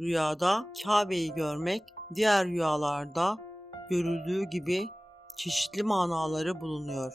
Rüyada Kabe'yi görmek diğer rüyalarda görüldüğü gibi çeşitli manaları bulunuyor.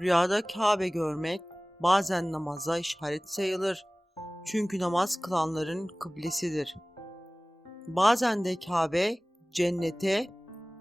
Rüyada Kabe görmek bazen namaza işaret sayılır. Çünkü namaz kılanların kıblesidir. Bazen de Kabe cennete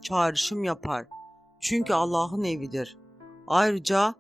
çağrışım yapar. Çünkü Allah'ın evidir. Ayrıca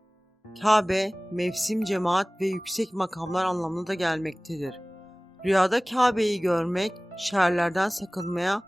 Kabe mevsim, cemaat ve yüksek makamlar anlamına da gelmektedir. Rüyada Kabe'yi görmek şerlerden sakınmaya,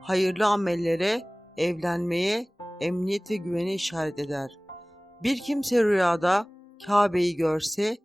hayırlı amellere, evlenmeye, emniyet ve güvene işaret eder. Bir kimse rüyada Kabe'yi görse,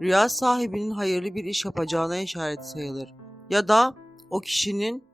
rüya sahibinin hayırlı bir iş yapacağına işaret sayılır. Ya da o kişinin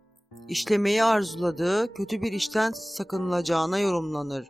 işlemeyi arzuladığı kötü bir işten sakınılacağına yorumlanır.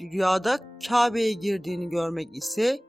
Rüyada Kabe'ye girdiğini görmek ise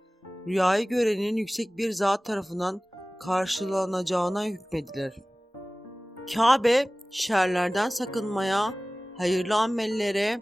rüyayı görenin yüksek bir zat tarafından karşılanacağına hükmedilir. Kabe şerlerden sakınmaya, hayırlı amellere,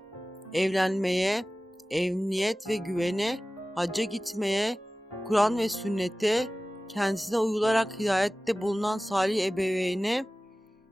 evlenmeye, emniyet ve güvene, hacca gitmeye, Kur'an ve sünnete, kendisine uyularak hidayette bulunan salih ebeveyne,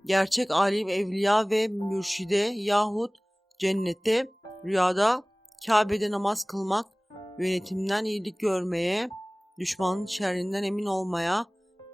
gerçek alim evliya ve mürşide yahut cennete, rüyada Kabe'de namaz kılmak, yönetimden iyilik görmeye, düşmanın şerrinden emin olmaya,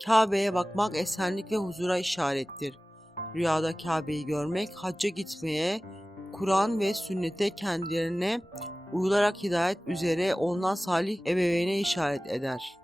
Kabe'ye bakmak esenlik ve huzura işarettir. Rüyada Kabe'yi görmek, hacca gitmeye, Kur'an ve sünnete kendilerine uyularak hidayet üzere olunan salih ebeveyne işaret eder.